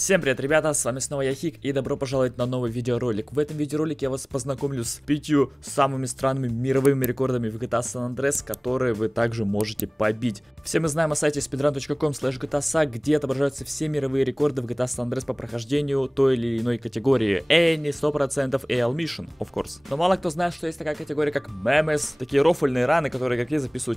Всем привет, ребята, с вами снова я Хик, и добро пожаловать на новый видеоролик. В этом видеоролике я вас познакомлю с пятью самыми странными мировыми рекордами в GTA San Andreas, которые вы также можете побить. Все мы знаем о сайте speedrun.com gtasa, где отображаются все мировые рекорды в GTA San Andreas по прохождению той или иной категории. Any, 100% AL Mission, of course. Но мало кто знает, что есть такая категория, как Memes, такие рофольные раны, которые, как я, записываю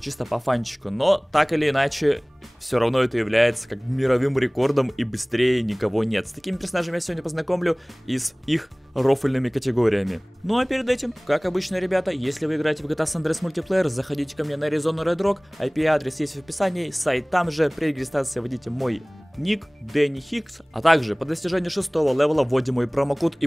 чисто по фанчику. Но, так или иначе, все равно это является как мировым рекордом и быстрее никого нет. С такими персонажами я сегодня познакомлю и с их рофльными категориями. Ну а перед этим, как обычно, ребята, если вы играете в GTA San Andreas Multiplayer, заходите ко мне на Arizona Red Rock, IP-адрес есть в описании, сайт там же, при регистрации вводите мой ник Дэнни Хикс, а также по достижению шестого левела вводим мой промокод и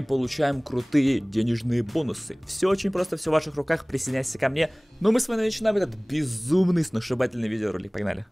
получаем крутые денежные бонусы. Все очень просто, все в ваших руках, присоединяйся ко мне. Но мы с вами начинаем этот безумный сношибательный видеоролик, погнали.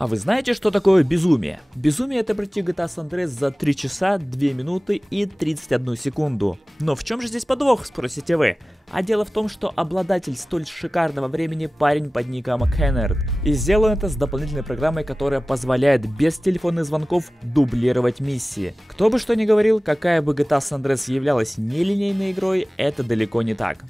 А вы знаете, что такое безумие? Безумие это пройти GTA San Andreas за 3 часа, 2 минуты и 31 секунду. Но в чем же здесь подвох, спросите вы? А дело в том, что обладатель столь шикарного времени парень под ником Кеннерд. И сделан это с дополнительной программой, которая позволяет без телефонных звонков дублировать миссии. Кто бы что ни говорил, какая бы GTA San Andreas являлась нелинейной игрой, это далеко не так.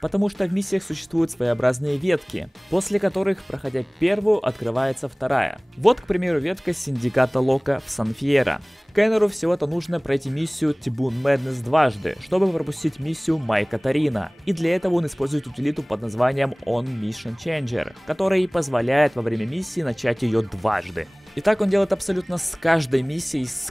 Потому что в миссиях существуют своеобразные ветки, после которых, проходя первую, открывается вторая. Вот, к примеру, ветка синдиката Лока в Сан-Фьеро. Кеннеру всего-то нужно пройти миссию Тибун Madness дважды, чтобы пропустить миссию Майка Тарина. И для этого он использует утилиту под названием On Mission Changer, которая позволяет во время миссии начать ее дважды. И так он делает абсолютно с каждой миссией, с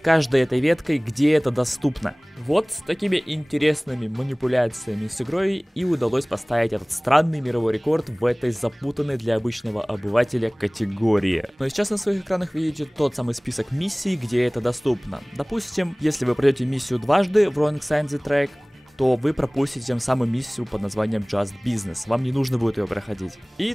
каждой этой веткой, где это доступно. Вот с такими интересными манипуляциями с игрой и удалось поставить этот странный мировой рекорд в этой запутанной для обычного обывателя категории. Но сейчас на своих экранах видите тот самый список миссий, где это доступно. Допустим, если вы пройдете миссию дважды в Wrong Sign the Track, то вы пропустите тем самым миссию под названием Just Business. Вам не нужно будет ее проходить. И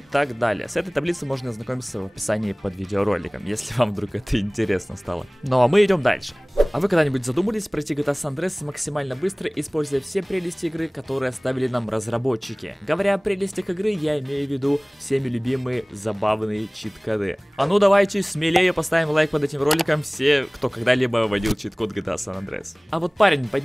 так далее. С этой таблицей можно ознакомиться в описании под видеороликом, если вам вдруг это интересно стало. Ну а мы идем дальше. А вы когда-нибудь задумались пройти GTA San Andreas максимально быстро, используя все прелести игры, которые оставили нам разработчики? Говоря о прелестях игры, я имею в виду всеми любимые забавные чит-коды. А ну давайте смелее поставим лайк под этим роликом все, кто когда-либо вводил чит-код GTA San Andreas. А вот парень под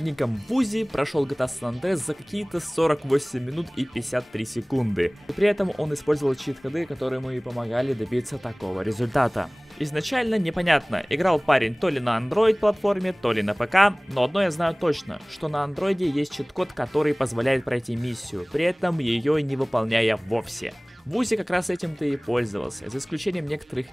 ником Вузи прошел GTA San Andreas за какие-то 48 минут и 53 секунды. И при этом он использовал чит-коды, которые ему и помогали добиться такого результата. Изначально непонятно, играл парень то ли на Android платформе, то ли на ПК, но одно я знаю точно, что на Android есть чит-код, который позволяет пройти миссию, при этом ее не выполняя вовсе. Вузи как раз этим-то и пользовался, за исключением некоторых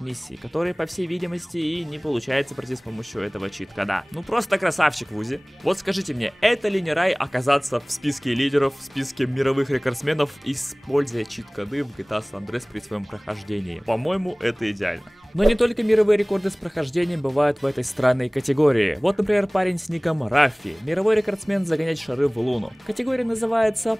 миссий, которые, по всей видимости, и не получается пройти с помощью этого чит-кода. Ну просто красавчик Вузи. Вот скажите мне, это ли не рай оказаться в списке лидеров, в списке мировых рекордсменов, используя чит-коды в GTA San Andreas при своем прохождении? По-моему, это идеально. Но не только мировые рекорды с прохождением бывают в этой странной категории. Вот, например, парень с ником Раффи, мировой рекордсмен загонять шары в луну. Категория называется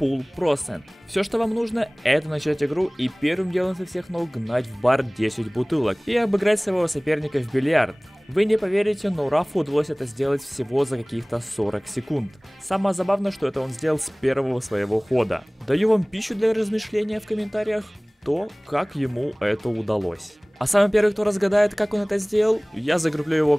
Pool Procent. Все, что вам нужно, это начать игру и первым делом со всех ног гнать в бар 10 бутылок и обыграть своего соперника в бильярд. Вы не поверите, но Рафу удалось это сделать всего за каких-то 40 секунд. Самое забавное, что это он сделал с первого своего хода. Даю вам пищу для размышления в комментариях, то, как ему это удалось. А самый первый, кто разгадает, как он это сделал, я закреплю его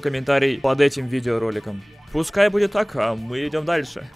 комментарий под этим видеороликом. Пускай будет так, а мы идем дальше.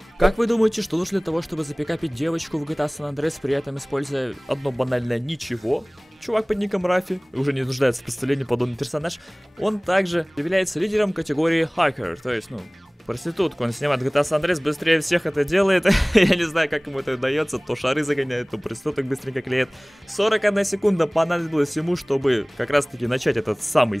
Как вы думаете, что нужно для того, чтобы запикапить девочку в GTA San Andreas, при этом используя одно банальное ничего? Чувак под ником Рафи, уже не нуждается в представлении подобный персонаж, он также является лидером категории Hacker, то есть, ну, проститутку. Он снимает GTA San Andreas, быстрее всех это делает. Я не знаю, как ему это удается. То шары загоняет, то проституток быстренько клеит. 41 секунда понадобилась ему, чтобы как раз-таки начать этот самый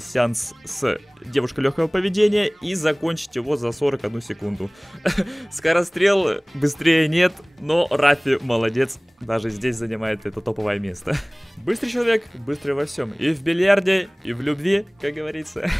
сеанс с девушкой легкого поведения и закончить его за 41 секунду. Скорострел быстрее нет, но Рафи молодец. Даже здесь занимает это топовое место. Быстрый человек, быстрый во всем. И в бильярде, и в любви, как говорится.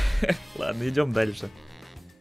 Ладно, идем дальше.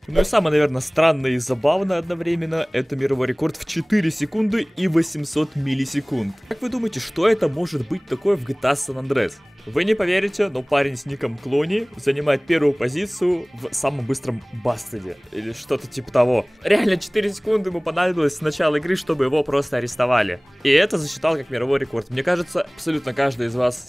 Ну и самое, наверное, странное и забавное одновременно, это мировой рекорд в 4 секунды и 800 миллисекунд. Как вы думаете, что это может быть такое в GTA San Andreas? Вы не поверите, но парень с ником Клони занимает первую позицию в самом быстром бастеде. Или что-то типа того. Реально 4 секунды ему понадобилось с начала игры, чтобы его просто арестовали. И это засчитал как мировой рекорд. Мне кажется, абсолютно каждый из вас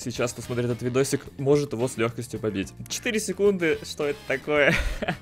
сейчас, кто смотрит этот видосик, может его с легкостью побить. 4 секунды, что это такое?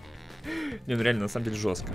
Не, ну реально, на самом деле жестко.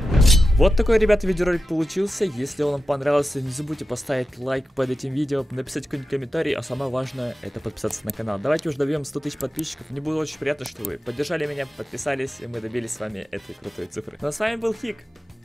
Вот такой, ребята, видеоролик получился. Если он вам понравился, не забудьте поставить лайк под этим видео, написать какой-нибудь комментарий, а самое важное, это подписаться на канал. Давайте уже добьем 100 тысяч подписчиков. Мне было очень приятно, что вы поддержали меня, подписались, и мы добились с вами этой крутой цифры. Ну а с вами был Хик.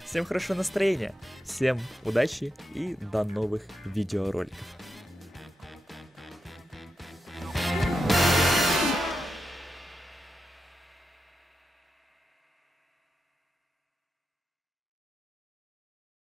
Всем хорошего настроения, всем удачи и до новых видеороликов.